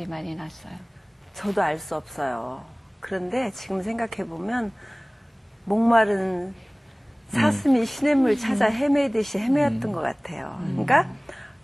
눈물이 많이 났어요. 저도 알 수 없어요. 그런데 지금 생각해 보면 목마른 사슴이 시냇물 찾아 헤매듯이 헤매었던 것 같아요. 그러니까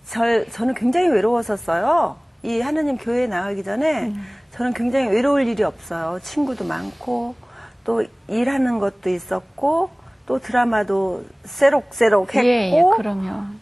저, 저는 굉장히 외로웠었어요. 이 하느님 교회에 나가기 전에 저는 굉장히 외로울 일이 없어요. 친구도 많고 또 일하는 것도 있었고 또 드라마도 새록새록 했고 예, 예.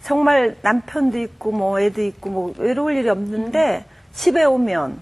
정말 남편도 있고 뭐 애도 있고 뭐 외로울 일이 없는데 집에 오면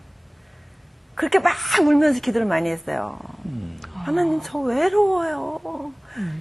그렇게 막 울면서 기도를 많이 했어요. 하나님 저 외로워요.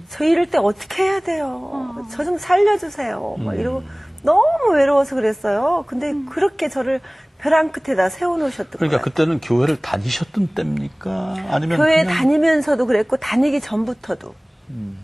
저 이럴 때 어떻게 해야 돼요? 저좀 살려주세요. 막 이러고 너무 외로워서 그랬어요. 근데 그렇게 저를 벼랑 끝에다 세워놓으셨던 그러니까 거예요. 그때는 교회를 다니셨던 때입니까? 아니면 교회 그냥 다니면서도 그랬고 다니기 전부터도. 음.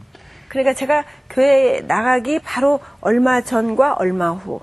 그러니까 제가 교회 나가기 바로 얼마 전과 얼마 후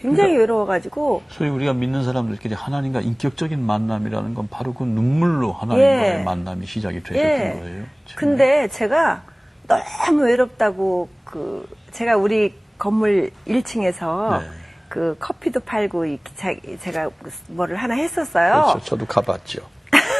굉장히 그러니까 외로워가지고 소위 우리가 믿는 사람들끼리 하나님과 인격적인 만남이라는 건 바로 그 눈물로 하나님과의 예. 만남이 시작이 되셨던 예. 거예요. 근데 제가 너무 외롭다고 그 제가 우리 건물 1층에서 네. 그 커피도 팔고 이 자- 제가 뭐를 하나 했었어요. 그렇죠. 저도 가봤죠.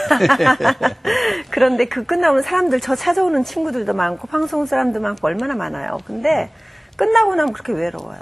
그런데 그 끝나면 사람들 저 찾아오는 친구들도 많고 방송 사람도 많고 얼마나 많아요. 근데 끝나고 나면 그렇게 외로워요.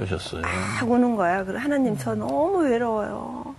그러셨어요. 막 우는 거야. 그래 하나님 저 너무 외로워요.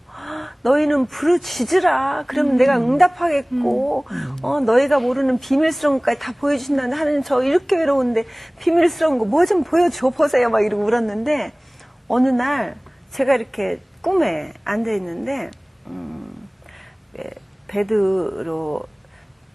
너희는 부르짖으라. 그러면 내가 응답하겠고, 어, 너희가 모르는 비밀스러운 것까지 다 보여주신다는데, 하나님 저 이렇게 외로운데, 비밀스러운 거 뭐 좀 보여줘 보세요. 막 이러고 울었는데, 어느 날, 제가 이렇게 꿈에 앉아 있는데, 음, 예, 베드로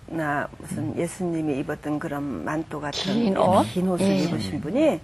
나 무슨 예수님이 입었던 그런 만토 같은 긴 옷? 긴 옷을 예. 입으신 분이,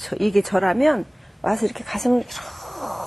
저, 이게 저라면 와서 이렇게 가슴을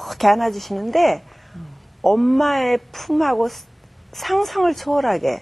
이렇게 안아주시는데 엄마의 품하고 스- 상상을 초월하게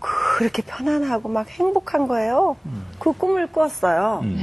그렇게 편안하고 막 행복한 거예요. 그 꿈을 꾸었어요. 음.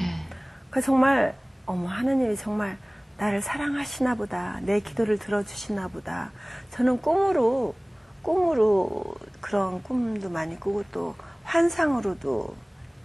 그래서 정말 어머 하느님이 정말 나를 사랑하시나 보다. 내 기도를 들어주시나 보다. 저는 꿈으로 꿈으로 그런 꿈도 많이 꾸고 또 환상으로도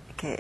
이렇게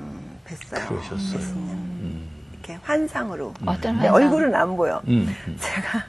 음, 뵀어요. 그러셨어요. 예수님. 음. 이렇게 환상으로. 어떤 근데 환상? 얼굴은 안 보여. 음, 음. 제가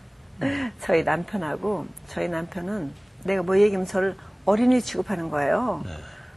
저희 남편하고 저희 남편은 내가 뭐 얘기하면 저를 어린이 취급하는 거예요. 네.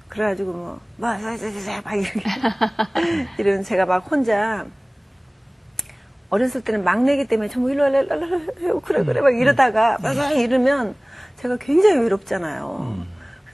그래가지고 뭐, 막, 막 이렇게. 이런 제가 막 혼자 어렸을 때는 막내기 때문에 전부 일로 일로 와라, 그래, 그래, 막 이러다가 막 이러면 제가 굉장히 외롭잖아요.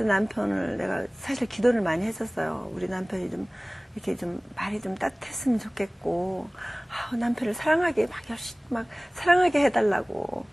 그래서 남편을 내가 사실 기도를 많이 했었어요. 우리 남편이 좀 이렇게 좀 말이 좀 따뜻했으면 좋겠고, 아, 남편을 사랑하게 막 열심히 막 사랑하게 해달라고.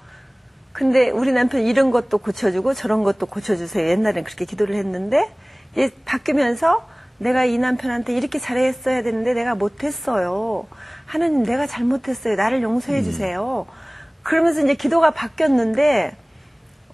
근데 우리 남편 이런 것도 고쳐주고 저런 것도 고쳐주세요. 옛날엔 그렇게 기도를 했는데, 이제 바뀌면서 내가 이 남편한테 이렇게 잘했어야 되는데 내가 못했어요. 하나님 내가 잘못했어요. 나를 용서해 주세요. 그러면서 이제 기도가 바뀌었는데,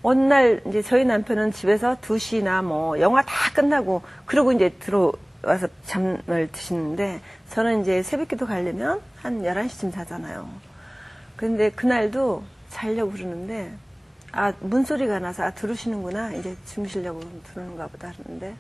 어느 날 이제 저희 남편은 집에서 2시나 뭐 영화 다 끝나고 그러고 이제 들어와서 잠을 드시는데 저는 이제 새벽 기도 가려면 한 11시쯤 자잖아요. 근데 그날도 자려고 그러는데 아 문소리가 나서 아 들으시는구나 이제 주무시려고 들으는가 보다 하는데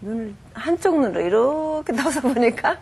눈을 한쪽 눈으로 이렇게 떠서 보니까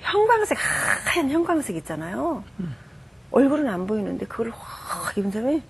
형광색 하얀 형광색 있잖아요. 얼굴은 안 보이는데 그걸 확 입은 사람이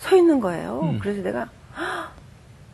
서 있는 거예요. 음. 그래서 내가 헉,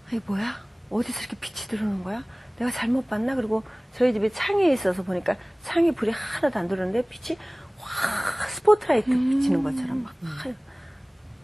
이게 뭐야? 어디서 이렇게 빛이 들어오는 거야? 내가 잘못 봤나? 그리고 저희 집에 창이 있어서 보니까 창에 불이 하나도 안 들어오는데 빛이 확 스포트라이트 비치는 것처럼 막 하얀.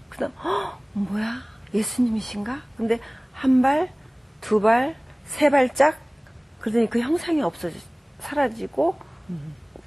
그다음 헉, 뭐야? 예수님이신가? 근데 한 발, 두 발, 세 발짝 그러더니 그 형상이 없어져 사라지고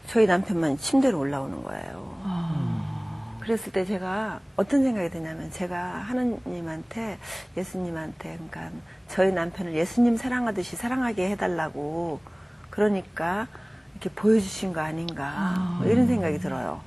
저희 남편만 침대로 올라오는 거예요. 그랬을 때 제가 어떤 생각이 드냐면 제가 하나님한테 예수님한테 그러니까 저희 남편을 예수님 사랑하듯이 사랑하게 해달라고 그러니까 이렇게 보여주신 거 아닌가 뭐 이런 생각이 들어요.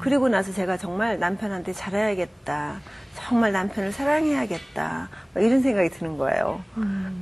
그리고 나서 제가 정말 남편한테 잘해야겠다. 정말 남편을 사랑해야겠다. 막 이런 생각이 드는 거예요.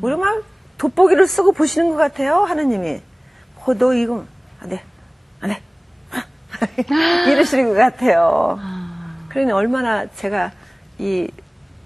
우리 막 돋보기를 쓰고 보시는 것 같아요. 하느님이. 어, 너 이거 안 돼. 안 돼. 이러시는 것 같아요. 그러니 얼마나 제가 이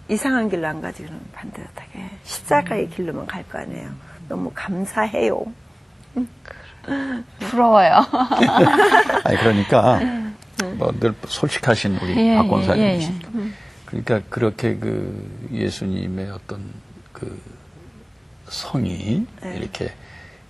이상한 길로 안 가지 그러면 반듯하게 십자가의 길로만 갈 거 아니에요. 너무 감사해요. 부러워요. 아니 그러니까 뭐 늘 솔직하신 우리 예, 박 예, 권사님이십니다. 그러니까 그렇게 그 예수님의 어떤 그 성이 네. 이렇게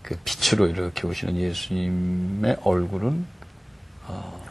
그 빛으로 이렇게 오시는 예수님의 얼굴은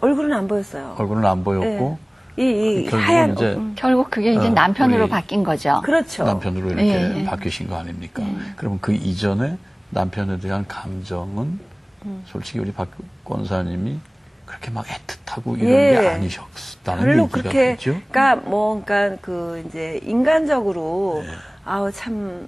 얼굴은 안 보였어요. 얼굴은 안 보였고 이, 이 결국은 하얀 이제 음. 결국 그게 이제 어, 남편으로 우리 바뀐 거죠. 그렇죠. 남편으로 이렇게 예, 예. 바뀌신 거 아닙니까? 그러면 그 이전에 남편에 대한 감정은 음. 솔직히 우리 박 권사님이 그렇게 막 애틋하고 이런 예. 게 아니셨다는 별로 얘기가 그렇게 되죠. 그러니까 뭐 그러니까 그 이제 인간적으로 네. 아우 참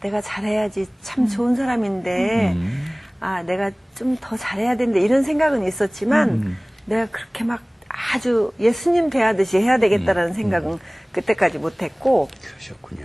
내가 잘해야지 참 좋은 사람인데 음. 아 내가 좀 더 잘해야 되는데 이런 생각은 있었지만 음. 내가 그렇게 막 아주 예수님 대하듯이 해야 음. 되겠다라는 생각은 그때까지 못했고 그러셨군요.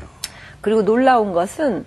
그리고 놀라운 것은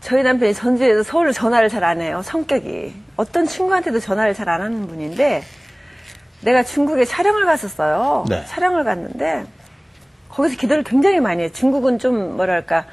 저희 남편이 전주에서 서울로 전화를 잘 안 해요. 성격이. 어떤 친구한테도 전화를 잘 안 하는 분인데 내가 중국에 촬영을 갔었어요. 네. 촬영을 갔는데 거기서 기도를 굉장히 많이 해요. 중국은 좀 뭐랄까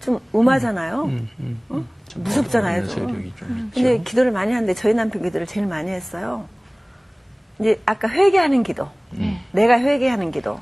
좀 음하잖아요. 음, 음, 음. 좀 무섭잖아요, 좀. 좀. 근데 기도를 많이 하는데 저희 남편 기도를 제일 많이 했어요. 이제 아까 회개하는 기도. 음. 내가 회개하는 기도.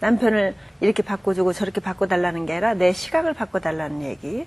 남편을 이렇게 바꿔주고 저렇게 바꿔달라는 게 아니라 내 시각을 바꿔달라는 얘기.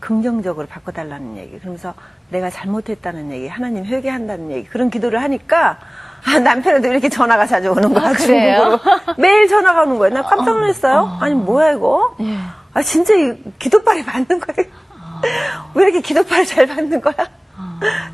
긍정적으로 바꿔달라는 얘기. 그러면서 내가 잘못했다는 얘기. 하나님 회개한다는 얘기. 그런 기도를 하니까 아, 남편에도 이렇게 전화가 자주 오는 거야. 아? 중국으로. 매일 전화가 오는 거예요. 나 깜짝 놀랐어요. 아니, 뭐야, 이거? 예. 아, 진짜 이 기도빨이 받는 거예요. 왜 이렇게 기도빨을 잘 받는 거야?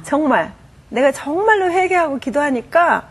정말. 내가 정말로 회개하고 기도하니까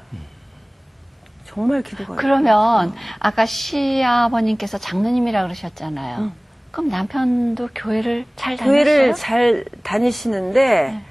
정말 기도가. 그러면 아까 시아버님께서 장로님이라 그러셨잖아요. 그럼 남편도 교회를 잘 다녔어요? 교회를 잘 다니시는데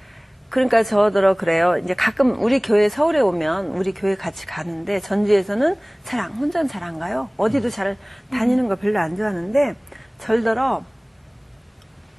그러니까 저더러 그래요. 이제 가끔 우리 교회 서울에 오면 우리 교회 같이 가는데 전주에서는 잘 안, 혼자는 잘 안 가요. 어디도 잘 다니는 거 별로 안 좋아하는데 절더러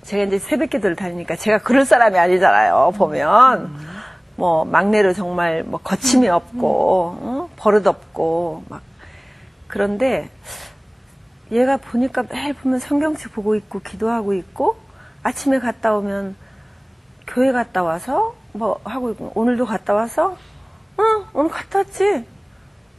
제가 이제 새벽 기도를 다니니까 제가 그럴 사람이 아니잖아요. 보면 뭐 막내로 정말 뭐 거침이 없고 어? 버릇 없고 막. 그런데 얘가 보니까 매일 보면 성경책 보고 있고 기도하고 있고 아침에 갔다 오면 교회 갔다 와서 뭐 하고 있고 오늘도 갔다 와서 응 오늘 갔다 왔지?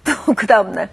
또 그 다음날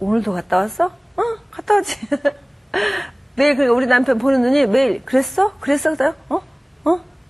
오늘도 갔다 왔어? 응 갔다 왔지? 매일 그러니까 우리 남편 보는 눈이 매일 그랬어? 그랬어 그래요? 어어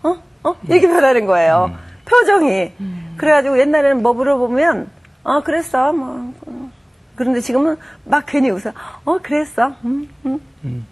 어? 어? 이렇게 변하는 거예요 표정이 그래가지고 옛날에는 뭐 물어보면 어 그랬어 뭐 어. 그런데 지금은 막 괜히 웃어 어 그랬어 음, 음. 음.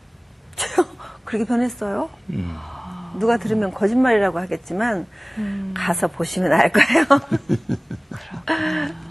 그렇게 변했어요 음. 누가 들으면 거짓말이라고 하겠지만 가서 보시면 알 거예요.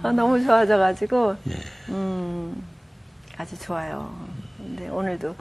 아, 너무 좋아져가지고 예. 음, 아주 좋아요. 근데 오늘도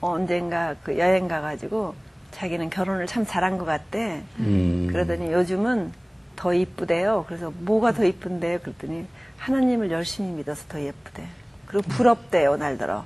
언젠가 그 여행 가가지고 자기는 결혼을 참 잘한 것 같대. 음. 그러더니 요즘은 더 이쁘대요. 그래서 뭐가 더 이쁜데요? 그랬더니 하나님을 열심히 믿어서 더 예쁘대. 그리고 부럽대요, 날들어.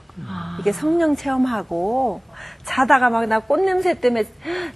이게 성령 체험하고 자다가 막 나 꽃냄새 때문에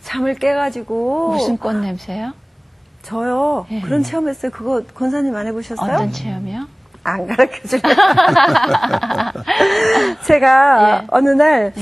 잠을 깨가지고 무슨 꽃 냄새요? 저요 예. 그런 체험했어요. 그거 권사님 안 해보셨어요? 어떤 체험이요? 안 가르쳐 주요 제가 예. 어느 날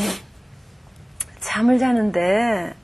잠을 자는데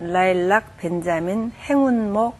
라일락, 벤자민, 행운목,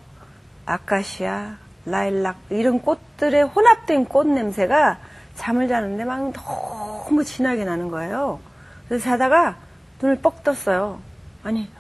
아카시아, 라일락 이런 꽃들의 혼합된 꽃 냄새가 잠을 자는데 막 너무 진하게 나는 거예요. 그래서 자다가 눈을 뻑 떴어요. 아니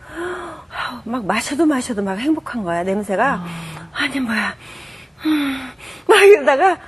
막 마셔도 마셔도 막 행복한 거야 냄새가. 아니 뭐야 음, 막 이러다가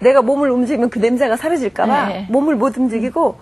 내가 몸을 움직이면 그 냄새가 사라질까봐 네. 몸을 못 움직이고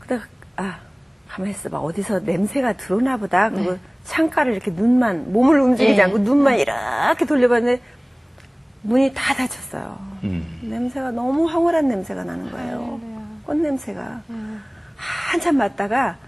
그다가 아 가만히 있어봐. 어디서 냄새가 들어오나 보다. 그리고 창가를 이렇게 눈만 몸을 움직이지 네. 않고 눈만 이렇게 돌려봤는데 문이 다 닫혔어요. 음. 냄새가 너무 황홀한 냄새가 나는 거예요. 꽃 냄새가. 한참 맞다가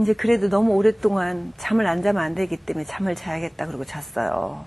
이제 그래도 너무 오랫동안 잠을 안 자면 안 되기 때문에 잠을 자야겠다 그러고 잤어요.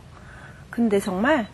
근데 정말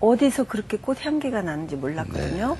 어디서 그렇게 꽃 향기가 나는지 몰랐거든요.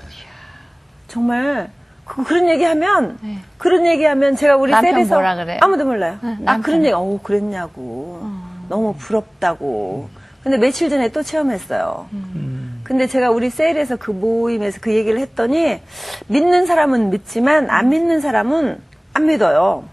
정말 그, 그런 얘기하면 네. 그런 얘기하면 제가 우리 남편 셀에서 뭐라 그래요? 아무도 몰라요. 네, 아 남편. 그런 얘기 어우 그랬냐고 너무 부럽다고. 근데 며칠 전에 또 체험했어요. 음. 근데 제가 우리 셀에서 그 모임에서 그 얘기를 했더니 믿는 사람은 믿지만 안 믿는 사람은 안 믿어요.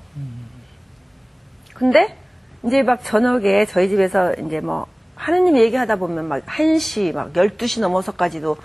근데 이제 막 저녁에 저희 집에서 이제 뭐 하느님 얘기하다 보면 막 1시, 막 12시 넘어서까지도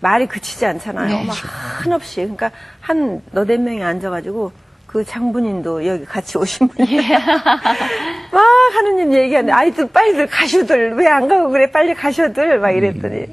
말이 그치지 않잖아요. 네. 막 한없이. 그러니까 한 너댓 명이 앉아가지고 그 장부님도 여기 같이 오신 분이 막 하느님 얘기하는데 아이들 빨리들 가셔들 왜 안 가고 그래 빨리 가셔들 막 이랬더니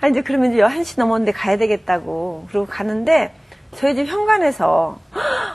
아 이제 그러면 이제 1시 넘었는데 가야 되겠다고 그러고 가는데 저희 집 현관에서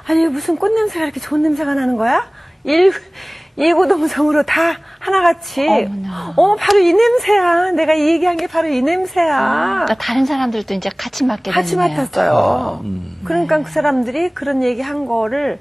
아니 무슨 꽃 냄새가 이렇게 좋은 냄새가 나는 거야? 일 일구동성으로 다 하나같이 어머나. 어 바로 이 냄새야 내가 이 얘기한 게 바로 이 냄새야 그러니까 다른 사람들도 이제 같이 맡게 되네요. 같이 맡았어요. 아, 음. 그러니까 그 사람들이 그런 얘기 한 거를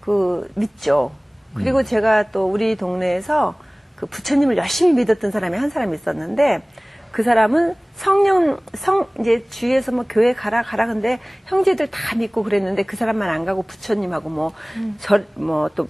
그 믿죠. 그리고 제가 또 우리 동네에서 그 부처님을 열심히 믿었던 사람이 한 사람이 있었는데 그 사람은 성령 성 이제 주위에서 뭐 교회 가라 가라 근데 형제들 다 믿고 그랬는데 그 사람만 안 가고 부처님하고 뭐 절뭐또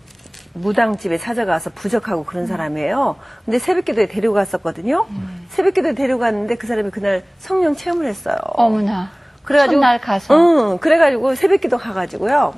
무당집에 찾아가서 부적하고 그런 사람이에요. 근데 새벽기도에 데리고 갔었거든요. 새벽기도에 데리고 갔는데 그 사람이 그날 성령 체험을 했어요. 어머나. 그래가지고 첫날 가서. 응, 그래가지고 새벽기도 가가지고요.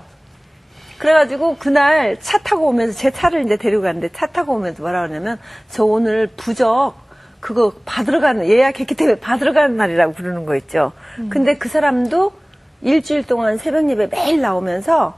그래가지고 그날 차 타고 오면서 제 차를 이제 데리고 갔는데 차 타고 오면서 뭐라 그러냐면 저 오늘 부적 그거 받으러 가는 예약했기 때문에 받으러 가는 날이라고 부르는 거 있죠. 근데 그 사람도 일주일 동안 새벽 예배 매일 나오면서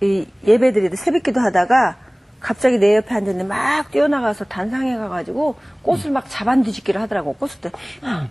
이 예배드리도 새벽기도 하다가 갑자기 내 옆에 앉았는데 막 뛰어나가서 단상에 가가지고 꽃을 막 잡아 뒤집기를 하더라고 꽃을 때. 아,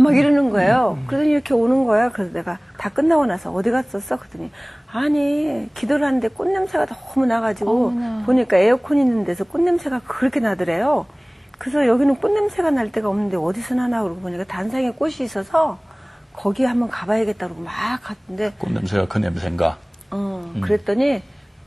막 이러는 거예요. 그러더니 이렇게 오는 거야. 그래서 내가 다 끝나고 나서 어디 갔었어? 그랬더니 아니 기도를 하는데 꽃 냄새가 너무 나가지고 어머나. 보니까 에어컨 있는 데서 꽃 냄새가 그렇게 나더래요. 그래서 여기는 꽃 냄새가 날 데가 없는데 어디서 나나 그러고 보니까 단상에 꽃이 있어서 거기 한번 가봐야겠다 그러고 막 갔는데 꽃 냄새가 그 냄새인가? 어, 그랬더니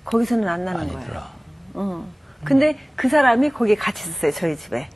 거기서는 안 나는 거예요. 아니더라. 어. 근데 그 사람이 거기에 같이 있었어요, 저희 집에.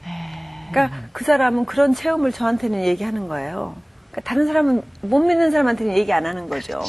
그러니까 그 사람은 그런 체험을 저한테는 얘기하는 거예요. 그러니까 다른 사람은 못 믿는 사람한테는 얘기 안 하는 거죠.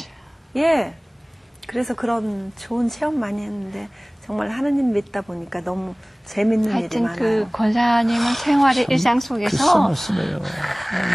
예. 그래서 그런 좋은 체험 많이 했는데 정말 하느님 믿다 보니까 너무 재밌는 일이 하여튼 많아요. 그 권사님은 생활의 일상 그 속에서.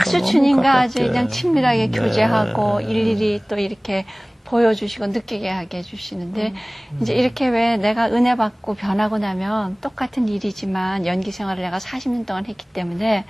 아주 주님과 아주 그냥 친밀하게 교제하고 일일이 또 이렇게 보여주시고 느끼게 하게 해주시는데 이제 이렇게 왜 내가 은혜 받고 변하고 나면 똑같은 일이지만 연기 생활을 내가 40년 동안 했기 때문에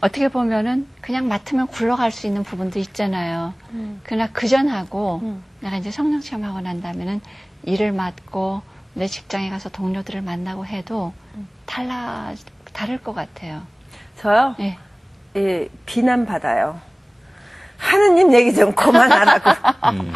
어떻게 보면은 그냥 맡으면 굴러갈 수 있는 부분도 있잖아요. 그러나 그전하고 음. 내가 이제 성령 체험하고 난 다음에는 일을 맡고 내 직장에 가서 동료들을 만나고 해도 달라 다를 것 같아요. 저요? 예. 예, 비난 받아요. 하느님 얘기 좀 그만하라고. 음.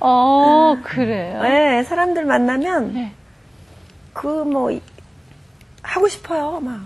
어, 그래요? 네, 사람들 만나면 네. 그뭐 하고 싶어요, 막.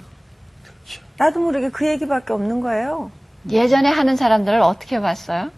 그렇죠. 나도 모르게 그 얘기밖에 없는 거예요. 예전에 하는 사람들을 어떻게 봤어요?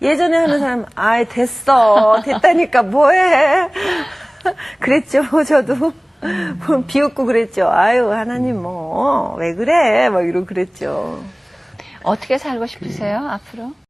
예전에 하는 사람, 아이, 됐어. 됐다니까, 뭐해. 그랬죠, 저도. 비웃고 그랬죠. 아유, 하나님 뭐, 왜 그래. 막 이러고 그랬죠. 어떻게 살고 싶으세요, 앞으로?